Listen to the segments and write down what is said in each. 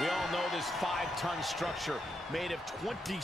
We all know this five-ton structure made of 2,700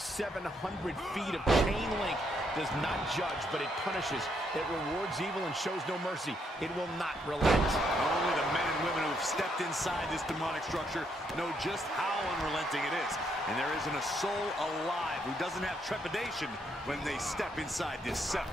feet of chain link does not judge, but it punishes. It rewards evil and shows no mercy. It will not relent. Only the men and women who have stepped inside this demonic structure know just how unrelenting it is. And there isn't a soul alive who doesn't have trepidation when they step inside this cell.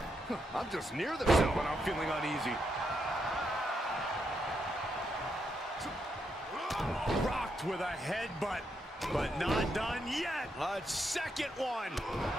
I'm just near the cell and I'm feeling uneasy. Rocked with a headbutt, but not done yet. A second one.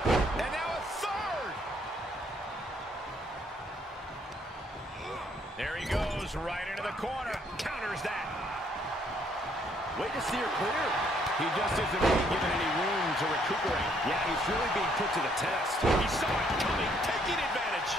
And now a third. There he goes, right into the corner. Counters that. Wait to see steer clear. He just isn't being given any room to recuperate. Yeah, he's really being put to the test. He saw it coming, taking advantage.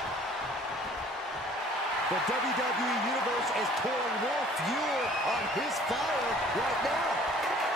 The WWE Universe is pouring more fuel on his fire right now.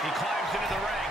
He climbs into the ring.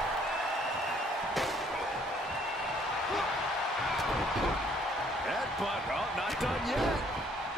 Headbutt. Oh, not done yet.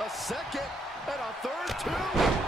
A second and a third, too.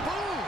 Boom.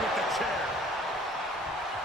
With the chair.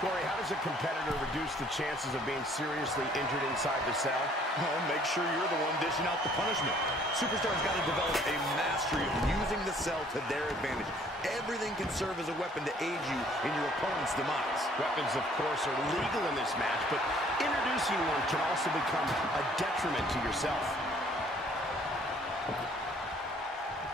Corey, how does a competitor reduce the chances of being seriously injured inside the cell? Well, make sure you're the one dishing out the punishment. Superstars got to develop a mastery of using the cell to their advantage. Everything can serve as a weapon to aid you in your opponent's demise. Weapons, of course, are legal in this match, but introducing one can also become a detriment to yourself.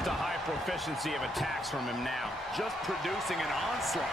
Just a high proficiency of attacks from him now. Just producing an onslaught.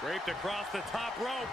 Draped across the top rope.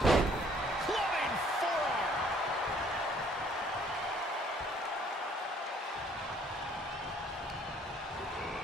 Clubbing forearm.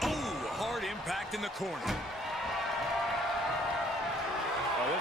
Ooh, hard impact in the corner.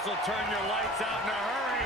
This will turn your lights out in a hurry.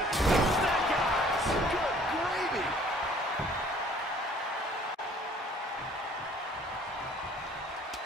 Good gravy.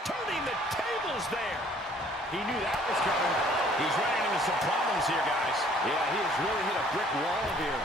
Turning the tables there. He knew that was coming. He's running into some problems here, guys. Yeah, he has really hit a brick wall here.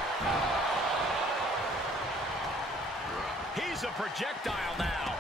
He's a projectile now.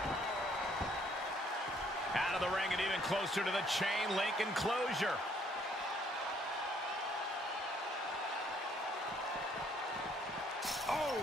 Out of the ring and even closer to the chain link enclosure. Oh,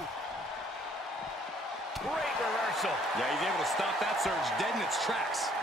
Great reversal. yeah, he's able to stop that surge dead in its tracks.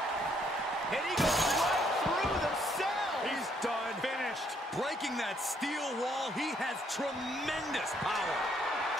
And he goes right through the cell. He's done. Finished. Breaking that steel wall, he has tremendous power.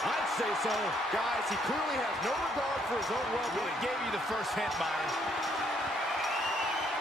I'd say so. Guys, he clearly has no regard for his own well-being. Gave you the first hint, Byron.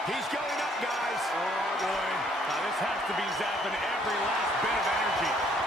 He's going up, guys. Oh, boy. Now, this has to be zapping every last bit of energy.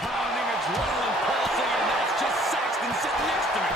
Pounding, adrenaline pulsing, and that's just Saxton sitting next to me.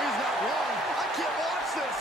He's not wrong. I can't watch this.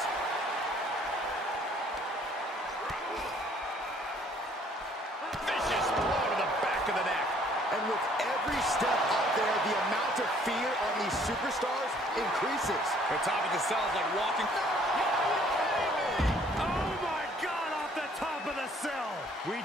Vicious blow to the back of the neck. And with every step up there, the amount of fear on these superstars increases. The top of the cell is like walking.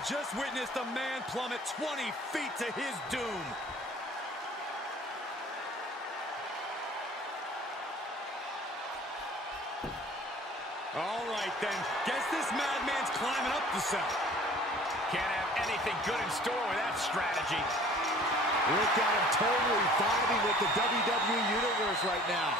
Just witnessed a man plummet 20 feet to his doom. All right, then. Guess this madman's climbing up the cell. Can't have anything good in store with that strategy. Look at him totally vibing with the WWE Universe right now.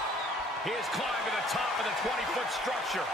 He has climbed to the top of the 20-foot structure.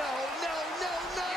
No, no, no, no!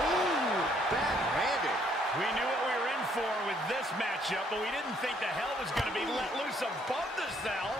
Ooh, backhanded. We knew what we were in for with this matchup, but we didn't think the hell was going to be let loose above the cell.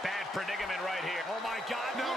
Bad predicament right here. Oh, my God. No. Oh,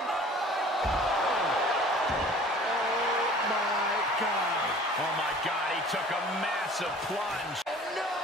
my God. Oh, my God. He took a massive plunge. No!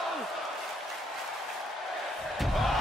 Oh,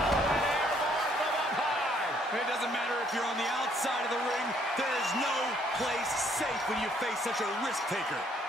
it doesn't matter if you're on the outside of the ring. There is no place safe when you face such a risk taker.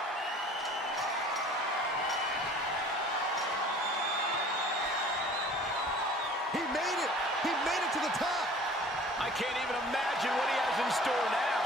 Can't even imagine what he has in store now.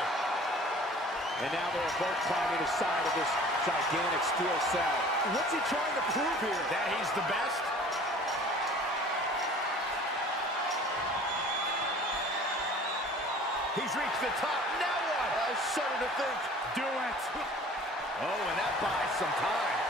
And now they're both climbing the side of this gigantic steel cell. What's he trying to prove here? That he's the best? He's reached the top. Now what? I shudder to think. Do it. Oh, and that buys some time.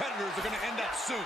Competitors are going to end up soon.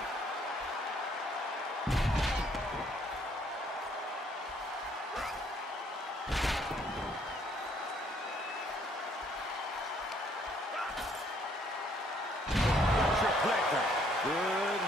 Good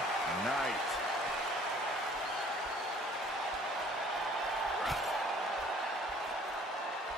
night.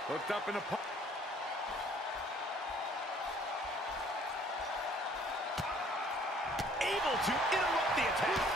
Hooked up in a... Able to interrupt the attack.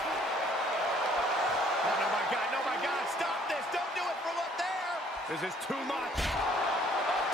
Oh, no, my God. No, my God. Stop this. Don't do it from up there. This is too much. A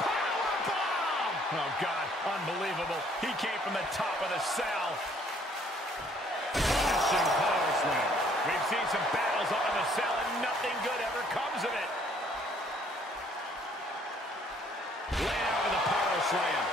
power bomb. Oh, God. Unbelievable. He came from the top of the cell. Finishing power slam. We've seen some battles up in the cell, and nothing good ever comes of it. Laid out with a power slam.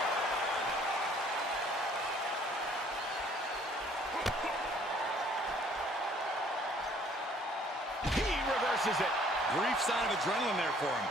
He reverses it. Brief sign of adrenaline there for him.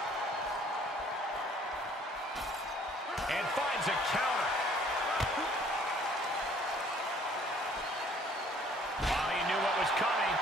And finds a counter. Oh, he knew what was coming.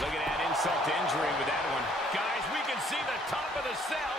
Look at that insult to injury with that one. Guys, we can see the top of the cell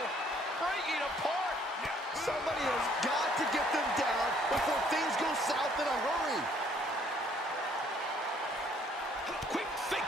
breaking apart. Somebody has got to get them down before things go south in a hurry.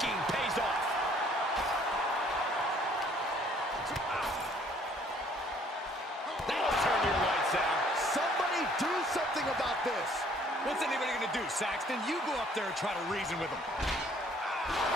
Thinking pays off. That'll turn your lights out. Somebody do something about this. What's anybody going to do, Saxton? You go up there and try to reason with him.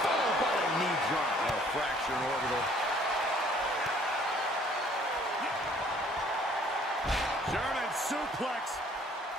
Followed by a knee drop. Oh, fracture in orbital. German suplex.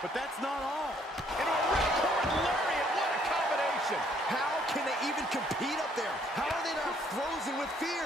But that's not all. Into a ripcord lariat. What a combination. How can they even compete up there? How are they not frozen with fear?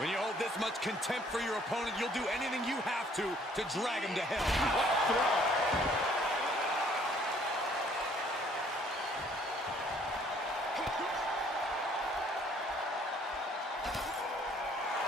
When you hold this much contempt for your opponent, you'll do anything you have to to drag him to hell. What a throw.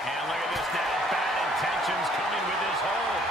And look at this now. Bad intentions coming with this hold.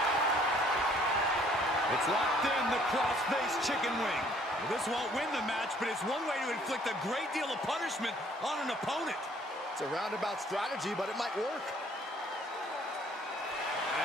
It's locked in, the cross-face chicken wing. Well, this won't win the match, but it's one way to inflict a great deal of punishment on an opponent. It's a roundabout strategy, but it might work.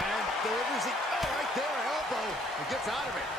And delivers it. Oh, right there, elbow. He gets out of it.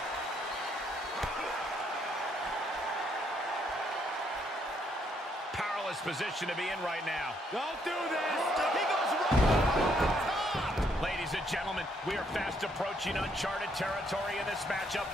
Powerless position to be in right now. Don't do this! He goes right over the top. Ladies and gentlemen, we are fast approaching uncharted territory in this matchup.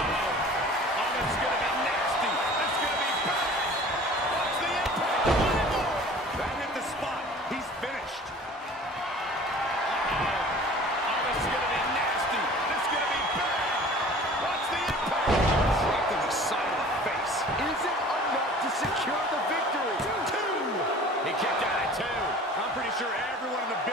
Uh-oh.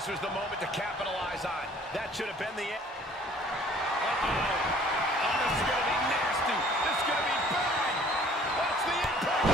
This was the moment to capitalize on. That should have been the end. Uh-oh. Oh, this is going to be nasty. This is going to be bad. That's the impact.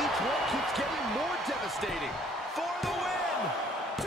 Each one keeps getting more devastating. For the win.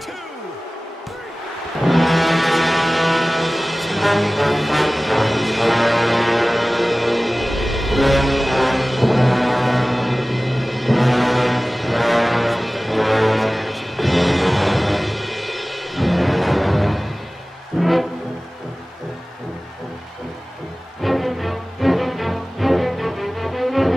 Two. Three.